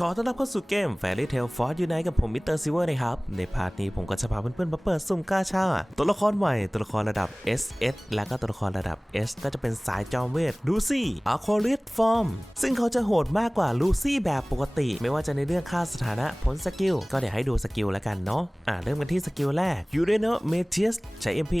ขอต้อนรับเข้าสู่เกม Fairy Tail Force Unite กับผมมิสเตอร์ซิเวอร์นะครับ ในพาร์ทนี้ผมก็จะพาเพื่อนๆมาเปิดสุ่มกาชา ตัวละครใหม่ตัวละครระดับ SS และก็ตัวละครระดับ S ก็จะเป็นสายจอมเวทลูซี่อะคอริสฟอร์มซึ่งเขาจะโหดมากกว่าลูซี่แบบปกติ ไม่ว่าจะในเรื่องค่าสถานะผลสกิล ก็เดี๋ยวให้ดูสกิลแล้วกันเนาะอ่าเริ่มกันที่สกิลแรก u r a n o m e t i u s ใช้ MP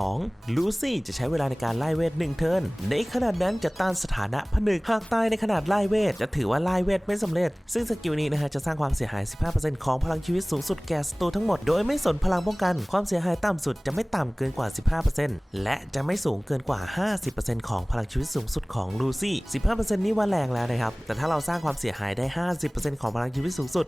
62ลูซี่จะใช้เวลาในการไล่เวท1เทิร์นในขณะนั้นจะต้านสถานะผนึกหากตายในขนาดไล่เวทจะถือว่าไล่เวทไม่สำเร็จซึ่งสกิลนี้นะฮะจะสร้างความเสียหาย 15%ของพลังชีวิตสูงสุดแก่ศัตรูทั้งหมด โดยไม่สนพลังป้องกัน ความเสียหายต่ำสุดจะไม่ต่ำเกินกว่า 15%และจะไม่สูงเกินกว่า 50%ของพลังชีวิตสูงสุดของลูซี่ 15%นี่ว่าแรงแล้วนะครับ แต่ถ้าเราสร้างความเสียหายได้ 50%ของพลังชีวิตสูงสุด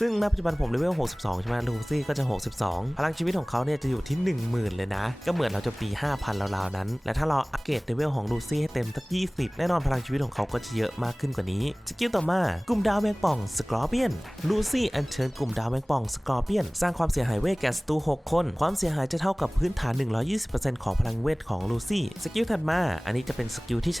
ซึ่งณปัจจุบันผมเลเวล 62 ใช่ไหมลูซี่ก็จะ 62 พลังชีวิตของเขาเนี่ยจะอยู่ที่ 10,000 เลยนะ ก็เหมือนเราจะปี 5,000ราวๆนั้น และถ้าเราอัปเกรดเลเวลของลูซี่ให้เต็มสัก 20 แน่นอนพลังชีวิตของเขาก็จะเยอะมากขึ้นกว่านี้สกิลต่อมากลุ่มดาวแมงป่องสกอร์เปียน ลูซี่อัญเชิญกลุ่มดาวแมงป่องสกอร์เปียน สร้างความเสียหายเวทแก่ศัตรู 6 คน ความเสียหายจะเท่ากับพื้นฐาน 120%ของพลังเวทของลูซี่สกิลถัดมา อันนี้จะเป็นสกิลที่ใ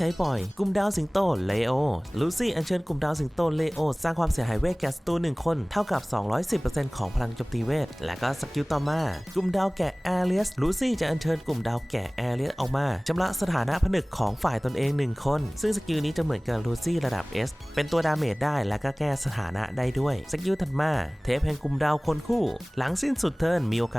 ช้บ่อย กลุ่มดาวสิงโตเลโอลูซี่อัญเชิญกลุ่มดาวสิงโตเลโอสร้างความเสียหายเวทแก่ศัตรู1คนเท่ากับ 210%ของพลังโจมตีเวท และก็สกิลต่อมา กลุ่มดาวแกะแอเรียสลูซี่จะอัญเชิญกลุ่มดาวแกะแอเรียสออกมาชำระสถานะผนึกของฝ่ายตนเอง 1 คน ซึ่งสกิลนี้จะเหมือนกับลูซี่ระดับ S เป็นตัวดาเมจได้และก็แก้สถานะได้ด้วยสกิลถัดมาเทปแห่งกลุ่มดาวคนคู่ หลังสิ้นสุดเทิร์นมีโอก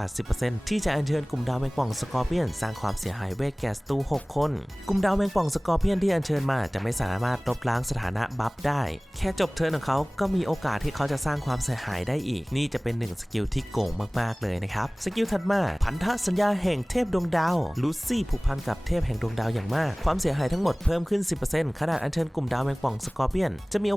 าส 10%ที่จะอัญเชิญกลุ่มดาวแมงป่องสกอร์เปียนสร้างความเสียหายเวทแก่ศัตรู6 คน กลุ่มดาวแมงป่องสกอร์เปียนที่อัญเชิญมาจะไม่สามารถลบล้างสถานะบัฟได้ แค่จบเทิร์นของเขาก็มีโอกาสที่เขาจะสร้างความเสียหายได้อีก นี่จะเป็นหนึ่งสกิลที่โกงมากๆเลยนะครับสกิลถัดมาพันธสัญญาแห่งเทพดวงดาวลูซี่ผูกพันกับเทพแห่งดวงดาวอย่างมาก ความเสียหายทั้งหมดเพิ่มขึ้น 10%ขนาดอัญเชิญกลุ่มดาวแมงป่องสกอร์เปียนจะมีโอ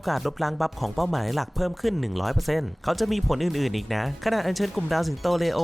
กาสลบล้างบัฟของเป้าหมายหลักเพิ่มขึ้น 100%เขาจะมีผลอื่นๆอีกนะ ขนาดอัญเชิญกลุ่มดาวสิงโตเลโอ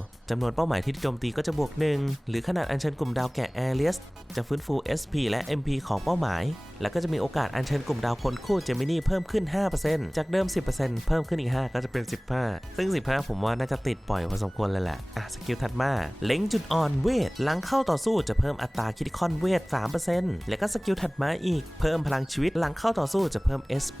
จำนวนเป้าหมายที่โจมตีก็จะบวก 1 หรือขนาดอัญเชิญกลุ่มดาวแกะแอเรียสจะฟื้นฟู SP และ MP ของเป้าหมาย แล้วก็จะมีโอกาสอัญเชิญกลุ่มดาวคนคู่เจมินี่เพิ่มขึ้น 5%จากเดิม 10%เพิ่มขึ้นอีก 5 ก็จะเป็น 15 ซึ่ง 15 ผมว่าน่าจะติดปล่อยพอสมควรเลยแหละอะสกิลถัดมา เล็งจุดอ่อนเวท หลังเข้าต่อสู้จะเพิ่มอัตราคิดคอนเวท 3%แล้วก็สกิลถัดมาอีก เพิ่มพลังชีวิตหลังเข้าต่อสู้จะเพิ่ม SP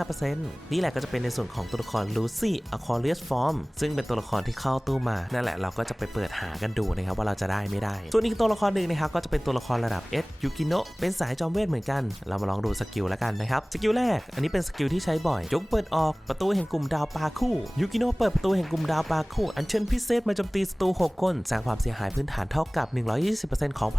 5%นี่แหละก็จะเป็นในส่วนของตัวละครลูซี่อะคอเรียสฟอร์มซึ่งเป็นตัวละครที่เข้าตู้มา นั่นแหละเราก็จะไปเปิดหากันดูนะครับว่าเราจะได้ไม่ได้ ส่วนอีกตัวละครหนึ่งนะครับก็จะเป็นตัวละครระดับ S ยูกิโนะเป็นสายจอมเวทเหมือนกันเรามาลองดูสกิลแล้วกันนะครับ สกิลแรก อันนี้เป็นสกิลที่ใช้บ่อย ยกเปิดออกประตูแห่งกลุ่มดาวปลาคู่ ยูกิโนะเปิดประตูแห่งกลุ่มดาวปลาคู่ อัญเชิญพิเศษมาโจมตีศัตรู6คนสร้างความเสียหายพื้นฐานเท่ากับ 120%ของพ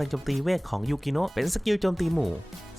ลังโจมตีเวทของยูกิโนะเป็นสกิลโจมตีหมู่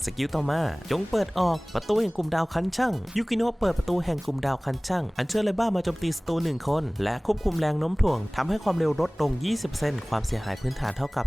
สกิลต่อมาจงเปิดออกประตูแห่งกลุ่มดาวคันช่างยูกิโนะเปิดประตูแห่งกลุ่มดาวคันช่างอัญเชิญเลบ้ามาโจมตีศัตรูหนึ่งคน และควบคุมแรงโน้มถ่วงทำให้ความเร็วลดลง 20%ความเสียหายพื้นฐานเท่ากับ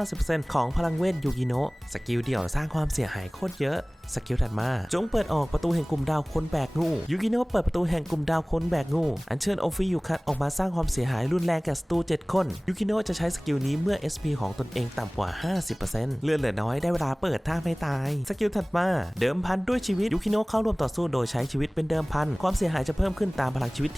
250%ของพลังเวทยูกิโนะสกิลเดี่ยวสร้างความเสียหายโคตรเยอะ สกิลถัดมา จงเปิดออกประตูแห่งกลุ่มดาวคนแบกงูยูกิโนะเปิดประตูแห่งกลุ่มดาวคนแบกงูอัญเชิญโอฟิยูคัตออกมาสร้างความเสียหายรุนแรงแก่ศัตรู7คนยูกิโนะจะใช้สกิลนี้เมื่อ SP ของตนเองต่ำกว่า 50%เลือดเหลือน้อยได้เวลาเปิดท่าไม่ตาย สกิลถัดมา เดิมพันด้วยชีวิตยูกิโนะเข้าร่วมต่อสู้โดยใช้ชีวิตเป็นเดิมพัน ความเสียหายจะเพิ่มขึ้นตามพลังชีวิต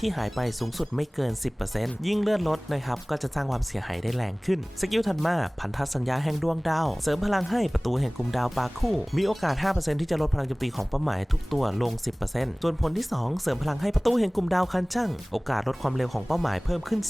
ที่หายไปสูงสุดไม่เกิน 10%ยิ่งเลือดลดนะครับก็จะสร้างความเสียหายได้แรงขึ้น สกิลถัดมา พันธสัญญาแห่งดวงดาว เสริมพลังให้ประตูแห่งกลุ่มดาวปาคู่ มีโอกาส 5%ที่จะลดพลังโจมตีของเป้าหมายทุกตัวลง 10%ส่วนผลที่ 2 เสริมพลังให้ประตูแห่งกลุ่มดาวคันช่างโอกาสลดความเร็วของเป้าหมายเพิ่มขึ้น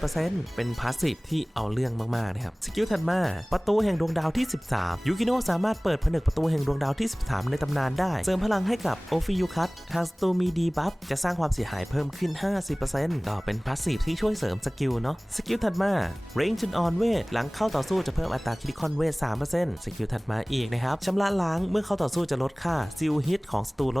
30%เป็นพาสซีฟที่เอาเรื่องมากๆนะครับสกิลถัดมา ประตูแห่งดวงดาวที่ 13 ยูกิโนะสามารถเปิดผนึกประตูแห่งดวงดาวที่ 13 ในตำนานได้ เสริมพลังให้กับโอฟิยูคัตหากศัตรูมีดีบัฟจะสร้างความเสียหายเพิ่มขึ้น 50%ก็เป็นพาสซีฟที่ช่วยเสริมสกิลเนาะสกิลถัดมาเร่งจุดอ่อนเวทหลังเข้าต่อสู้จะเพิ่มอัตราคิดคอนเวท3%สกิลถัดมาอีกนะครับชำระล้างเมื่อเข้าต่อสู้จะลดค่าซิลฮิตของศัตรูล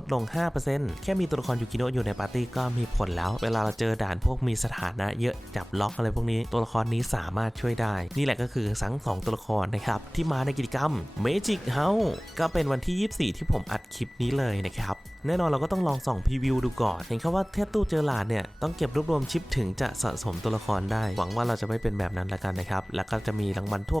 ดลง 5%แค่มีตัวละครยูกิโนะอยู่ในปาร์ตี้ก็มีผลแล้ว เวลาเราเจอด่านพวกมีสถานะเยอะจับล็อกอะไรพวกนี้ ตัวละครนี้สามารถช่วยได้ นี่แหละก็คือสังสองตัวละครนะครับที่มาในกิจกรรม Magic House ก็เป็นวันที่ 24 ที่ผมอัดคลิปนี้เลยนะครับ แน่นอนเราก็ต้องลองส่องพรีวิวดูก่อน เห็นเขาว่าเทพตู้เจอหลาดเนี่ยต้องเก็บรวบรวมชิปถึงจะสะสมตัวละครได้ หวังว่าเราจะไม่เป็นแบบนั้นละกันนะครับ แล้วก็จะมีรางวัลทั่ว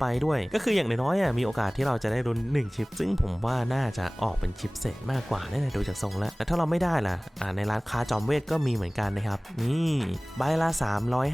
ไปด้วย ก็คืออย่างน้อยๆมีโอกาสที่เราจะได้รุน1ชิป ซึ่งผมว่าน่าจะออกเป็นชิปเศษมากกว่าแน่ๆดูจากทรงแล้วแล้วถ้าเราไม่ได้ล่ะในร้านค้าจอมเวทก็มีเหมือนกันนะครับนี่ใบละ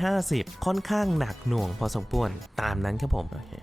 350 ค่อนข้างหนักหน่วงพอสมควรตามนั้นครับผมโอเค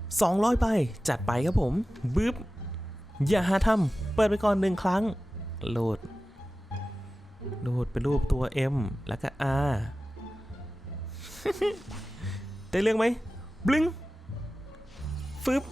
200ไปจัดไปครับผมบึ๊บอย่าหาทำเปิดไปก่อนหนึ่งครั้ง โหลดรูดเป็นรูปตัว M แล้วก็ R ได้เรื่องไหมบลึงฟึบ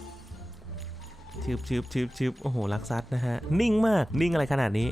ชืบชืบชืบชืบโอ้โหลักซัดนะฮะ นิ่งมาก นิ่งอะไรขนาดนี้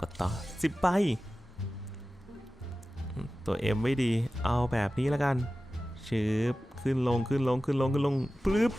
กดต่อสิบไป ตัว M ไม่ดี เอาแบบนี้แล้วกันชืบขึ้นลงขึ้นลงขึ้นลงขึ้นลงปึ๊บ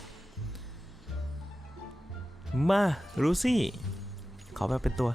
มารูซี่ ขอแบบเป็นตัว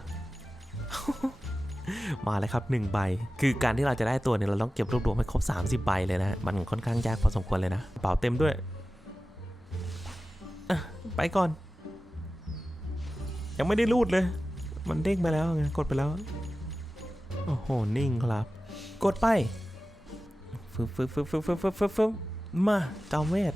มาเลยครับ1ใบ คือการที่เราจะได้ตัวเนี่ยเราต้องเก็บรวบรวมให้ครบ 30 ใบเลยนะ มันค่อนข้างยากพอสมควรเลยนะกระเป๋าเต็มด้วย ไปก่อน ยังไม่ได้รูดเลย มันเด้งไปแล้วไง กดไปแล้ว โอ้โห นิ่งครับ กดไปฟึบฟึบฟึบฟึบฟึบฟึบฟึบฟึบมาจอมเวท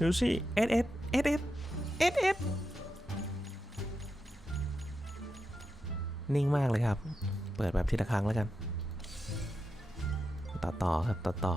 ดูสิเอสเอสเอสเอสเอสเอส นิ่งมากเลยครับ เปิดแบบทีละครั้งแล้วกัน ต่อต่อครับต่อต่อ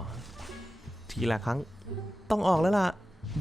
ทีละครั้งต้องออกแล้วล่ะ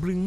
บรึง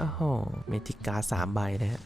อ้าวโหเมจิกาสามใบนะฮะ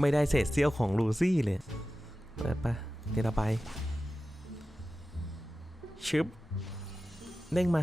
ไม่ได้เศษเสี้ยวของลูซี่เลย เปิดปะทีละใบชึบเด้งมา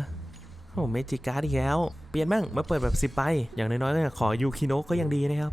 อ้เมจิการ์ดอีกแล้ว เปลี่ยนบ้างมาเปิดแบบสิบใบอย่างน้อยๆก็ขอยูคิโนะก็ยังดีนะครับ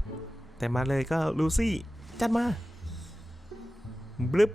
แต่มาเลยก็ลูซี่จัดมาบลึบ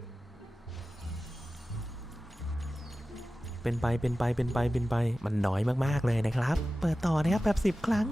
เป็นไปเป็นไปเป็นไปเป็นไปมันน้อยมากๆเลยนะครับ เปิดต่อนะครับแบบสิบ10 ครั้ง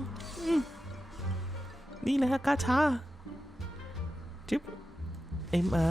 นี่แหละฮะกาชาจึ๊บเอ็มอา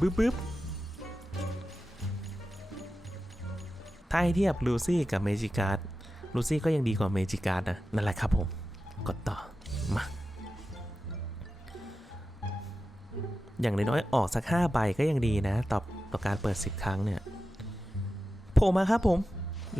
บึ๊บบึ๊บ ถ้าให้เทียบลูซี่กับเมจิการ์ดลูซี่ก็ยังดีกว่าเมจิการ์ดนะ นั่นแหละครับผม กดต่อ มา อย่างน้อยๆออกสัก 5 ใบก็ยังดีนะ ต่อต่อการเปิด 10 ครั้งเนี่ยโผล่มาครับผม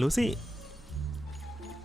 ลูซี่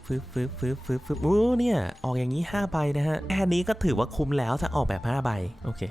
ฟึบฟึบฟึบฟึบฟึบอู้เนี่ย ออกอย่างนี้5ใบนะฮะ แค่นี้ก็ถือว่าคุ้มแล้วถ้าออกแบบ5ใบ โอเค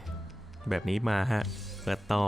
แบบนี้มาฮะ เปิดต่อ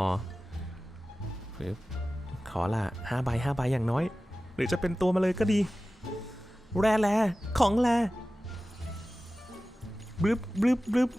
ฟึบ ขอละห้าใบห้าใบอย่างน้อย หรือจะเป็นตัวมาเลยก็ดี แร่แร่ของแร่บลึบบลึบบลึบ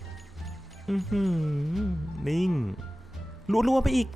นิ่งรัวๆไปอีก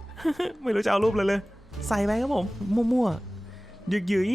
ไม่รู้จะเอารูปเลยเลย ใส่ไปครับผม มั่วๆหยึกหยืย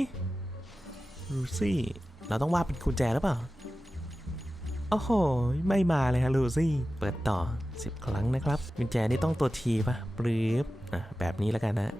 รูซี่ เราต้องวาดเป็นกุญแจหรือเปล่า โอ้โห ไม่มาเลยฮะลูซี่ เปิดต่อ 10 ครั้งนะครับ กุญแจนี่ต้องตัวทีปะปรืบอะ แบบนี้แล้วกันนะ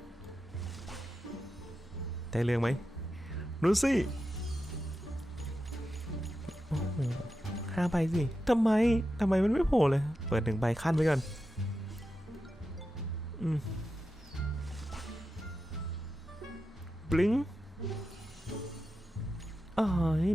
ได้เรื่องไหมรูซี่โอ้โหห้าใบสิทำไมทำไมมันไม่โผล่เลย เปิดหนึ่งใบขั้นไว้ก่อนอืมบลิงอ๋อ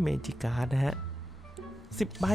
เมจิการ์ดนะฮะสิบใบ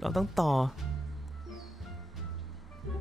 เราต้องต่อ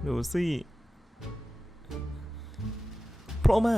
ดูสิโผล่มา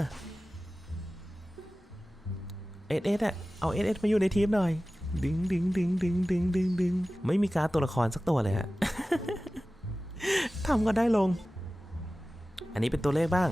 เอสเอสอะเอาเอสเอสมาอยู่ในทีมหน่อย ดึงดึงดึงดึงดึงดึงดึงไม่มีการดตัวละครสักตัวเลยฮะทำก็ได้ลง อันนี้เป็นตัวเลขบ้าง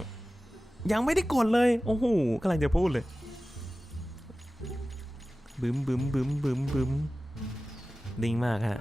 ยังไม่ได้กดเลย โอ้โหกำลังจะพูดเลยบึ้มบึ้มบึ้มบึ้มบึ้มดิงมากฮะ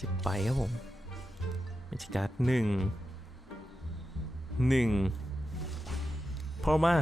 สิบไปครับผมเมจิการ์ดหนึ่งหนึ่งพอมา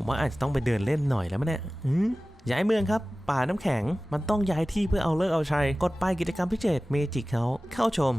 ผมว่าอาจจะต้องไปเดินเล่นหน่อยแล้วมั้งเนี่ยหืมย้ายเมืองครับป่าน้ำแข็งมันต้องย้ายที่เพื่อเอาเลิกเอาชัยกดไปกิจกรรมพิเศษเมจิกเขาเข้าชม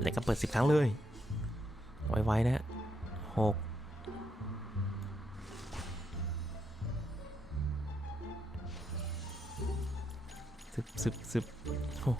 แล้วก็เปิดสิบครั้งเลย ไว้ๆนะฮะหกสิบสิบสิบโอ้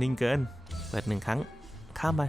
นิ่งเกิน เปิดหนึ่งครั้ง ข้ามไป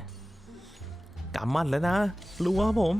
กำมันแล้วนะรู้ว่าผม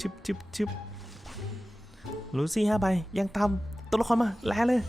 ชิบชิบชิบชิบลูซี่ห้าใบ ยังตำตัวละครมาแล้วเลย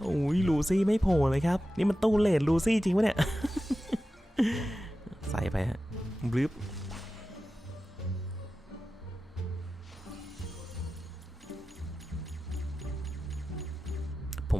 โอ้ยลูซี่ไม่โผล่เลยครับ นี่มันตู้เลดลูซี่จริงปะเนี่ย ใส่ไปฮะบลิบ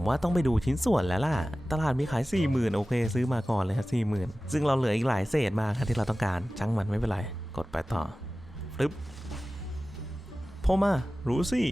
ผมว่าต้องไปดูชิ้นส่วนแล้วล่ะ ตลาดมีขาย 4 0,000 โอเค ซื้อมาก่อนเลยครับ40,000ซึ่งเราเหลืออีกหลายเศษมากครับที่เราต้องการช่างมันไม่เป็นไร กดไปต่อฟลิปโผล่มารู้สิ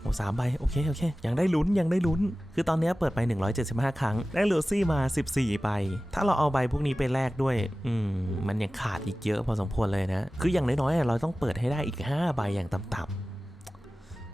โอ้สามใบโอเคโอเคยังได้ลุ้นยังได้ลุ้น คือตอนนี้เปิดไป 175 ครั้ง ได้ลูซี่มา 14ใบถ้าเราเอาใบพวกนี้ไปแลกด้วย อืม มันยังขาดอีกเยอะพอสมควรเลยนะ คืออย่างน้อยๆเราต้องเปิดให้ได้อีก 5 ใบอย่างต่ำๆ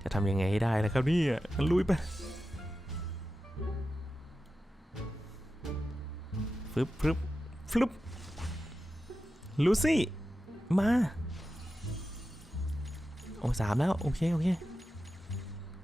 จะทำยังไงให้ได้นะครับเนี่ยงั้นลุยไปฟึบฟึบฟลุบลูซี่ มา โอ้สามแล้ว โอเค โอเค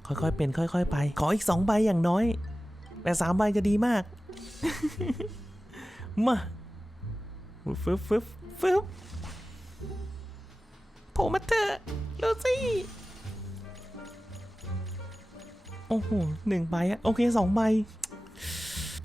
ค่อยๆ เป็น ค่อย ๆ ไป ขออีกสองใบอย่างน้อย แต่สามใบจะดีมาก มาฟึบฟึบฟึบโผล่มาเถอะลูซี่ โอ้โหหนึ่งใบอะโอเคสองใบ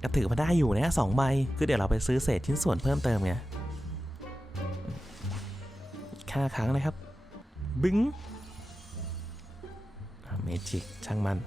ก็ถือมาได้อยู่นะสองใบคือเดี๋ยวเราไปซื้อเศษชิ้นส่วนเพิ่มเติมไงค่าครั้งนะครับ บึ้งเมจิกช่างมัน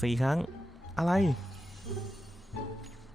สี่ครั้งอะไร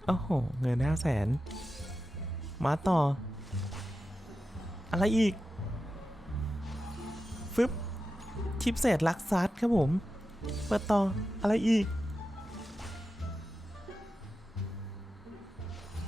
โอ้โห เงินห้าแสนมาต่อ อะไรอีก ฟึบ ชิปเศษลักซัดครับผม เปิดต่อ อะไรอีก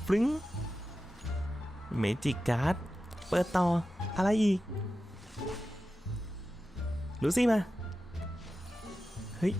ฟริ้งเมจิกการ์ด เปิดต่อ อะไรอีกลูซี่มา เฮ้ย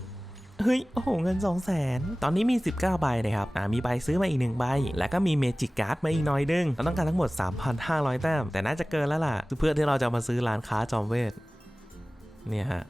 เฮ้ย โอ้โห เงิน 2 0 0แสนตอนนี้มี 19 ใบนะครับ อ่า มีใบซื้อมาอีกหนึ่งใบ แล้วก็มีเมจิกการ์ดมาอีกหน่อยนึงเราต้องการทั้งหมด 3,500 แต้ม แต่น่าจะเกินแล้วล่ะ เพื่อที่เราจะมาซื้อร้านค้าจอมเวท เนี่ยฮะ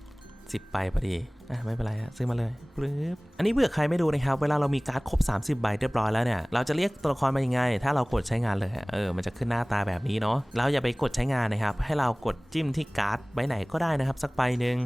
10ใบพอดี อะไม่เป็นไรฮะซื้อมาเลยปึ๊บอันนี้เผื่อใครไม่ดูนะครับ เวลาเรามีการ์ดครบ 30 ใบเรียบร้อยแล้วเนี่ย เราจะเรียกตัวละครมายังไง ถ้าเรากดใช้งานเลย เออ มันจะขึ้นหน้าตาแบบนี้เนาะ เราอย่าไปกดใช้งานนะครับ ให้เรากดจิ้มที่การ์ดใบไหนก็ได้นะครับ สักใบหนึ่ง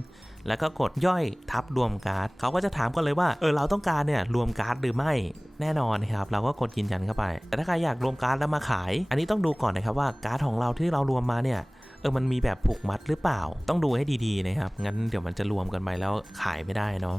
แล้วก็กดย่อยทับรวมการ์ดเขาก็จะถามกันเลยว่า เออเราต้องการเนี่ยรวมการ์ดหรือไม่แน่นอนนะครับ เราก็กดยืนยันเข้าไป แต่ถ้าใครอยากรวมการ์ดแล้วมาขาย อันนี้ต้องดูก่อนนะครับว่าการ์ดของเราที่เรารวมมาเนี่ย เออมันมีแบบผูกมัดหรือเปล่า ต้องดูให้ดีๆนะครับ งั้นเดี๋ยวมันจะรวมกันไปแล้วขายไม่ได้เนาะ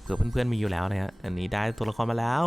เผื่อเพื่อนๆมีอยู่แล้วนะฮะอันนี้ได้ตัวละครมาแล้ว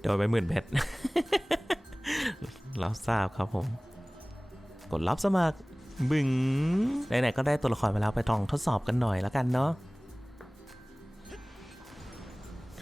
โดนไปหมื่นเพชรเราทราบครับผม กดรับสมัครบึงไหนๆก็ได้ตัวละครมาแล้วไปลองทดสอบกันหน่อยแล้วกันเนาะ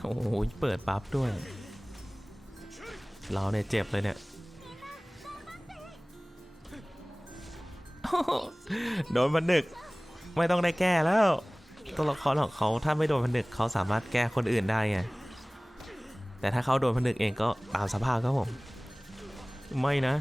โอ้โหเปิดปั๊บด้วย เราเนี่ยเจ็บเลยเนี่ย โดนมันดึก ไม่ต้องได้แก้แล้ว ตัวละครของเขาถ้าไม่โดนผนึกเขาสามารถแก้คนอื่นได้ไง แต่ถ้าเขาโดนผนึกเองก็ตามสภาพครับผม ไม่นะ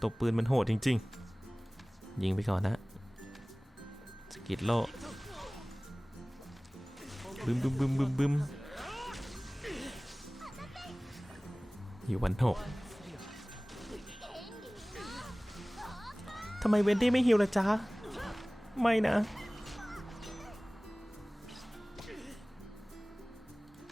ตัวปืนมันโหดจริง ๆ ยิงไปก่อนนะ สกิดโลบึมบึมบึมบึมบึมอยู่วันหก ทำไมเวนดี้ไม่ฮิวล่ะจ๊ะ ไม่นะ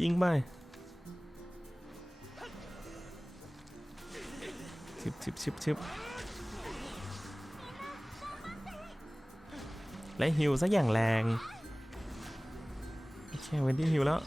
ยิงไปชิบชิบชิบชิบและฮิวซะอย่างแรงโอเคเวนดี้ฮิวแล้ว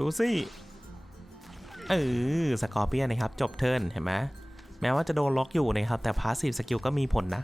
ดูสิเออสกอร์เปียนะครับ จบเทิร์นเห็นไหมแม้ว่าจะโดนล็อกอยู่นะครับ แต่พาสซีฟสกิลก็มีผลนะ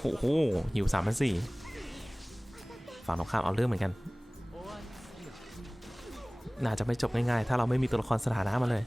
โอ้โหหิวสามพันสี่ฝั่งตรงข้ามเอาเรื่องเหมือนกัน น่าจะไม่จบง่ายๆ ถ้าเราไม่มีตัวละครสถานะมาเลย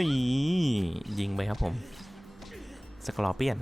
นี่ ยิงไปครับผม สกอร์เปียน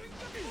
지금까지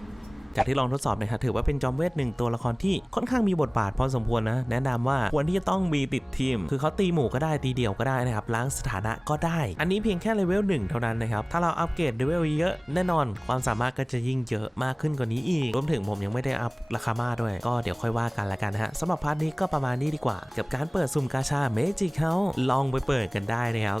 จากที่ลองทดสอบนะครับถือว่าเป็นจอมเวทหนึ่งตัวละครที่ค่อนข้างมีบทบาทพอสมควรนะ แนะนำว่าควรที่จะต้องมีติดทีม คือเขาตีหมู่ก็ได้ตีเดี่ยวก็ได้นะครับล้างสถานะก็ได้ อันนี้เพียงแค่เลเวลหนึ่งเท่านั้นนะครับถ้าเราอัปเกรดเลเวลเยอะแน่นอนความสามารถก็จะยิ่งเยอะมากขึ้นกว่านี้อีกรวมถึงผมยังไม่ได้อัพราคามาด้วย ก็เดี๋ยวค่อยว่ากันละกันนะฮะสำหรับพาร์ทนี้ก็ประมาณนี้ดีกว่า กับการเปิดสุ่มกาชาเมจิกเขาลองไปเปิดกันได้นะครับ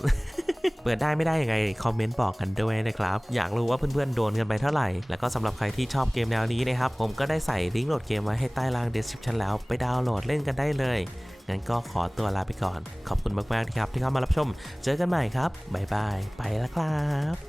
เปิดได้ไม่ได้ยังไงคอมเมนต์บอกกันด้วยนะครับ อยากรู้ว่าเพื่อนๆโดนกันไปเท่าไหร่ แล้วก็สำหรับใครที่ชอบเกมแนวนี้นะครับ ผมก็ได้ใส่ลิงก์โหลดเกมไว้ให้ใต้ล่าง description แล้วไปดาวน์โหลดเล่นกันได้เลย งั้นก็ขอตัวลาไปก่อน ขอบคุณมากๆนะครับที่เข้ามารับชม เจอกันใหม่ครับบ๊ายบายไปแล้วครับ